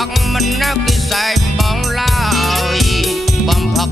ផឹកមិននៅគេសែងបងឡើយបងផឹក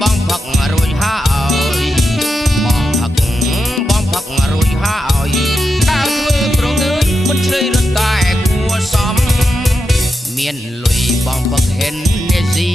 បងផឹករួចហើយបងផឹកបងផឹករួចហើយដើរធ្វើប្រងើយមិនឆ្លើយរត់តែគួសម មានលុយបងផឹកហេននេស៊ី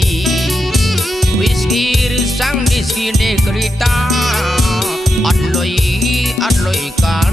whisky ឬសាំង whisky នេក្រីតាអត់លុយអត់លុយកា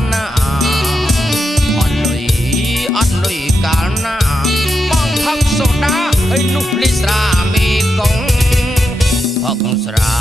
ស្រា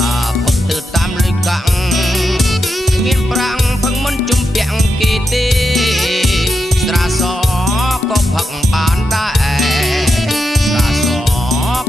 ផឹកទៅតាមលុយកាំងគ្មានប្រាំងផឹកមិនជំពាក់គេទេស្រាសក៏ផឹកបានដែរស្រាស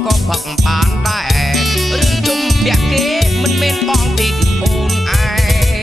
ក៏ផឹកបានដែររឿងជំពាក់គេមិនមែនបងពីអូនឯ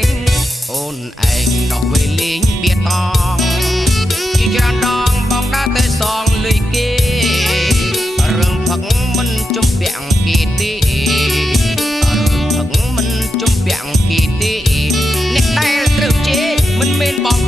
ងអូនឯងនោះវេលេងបៀតងជាច្រើនដងបងដើរតែសងលុយគេ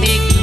មែ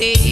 ង